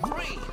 Three.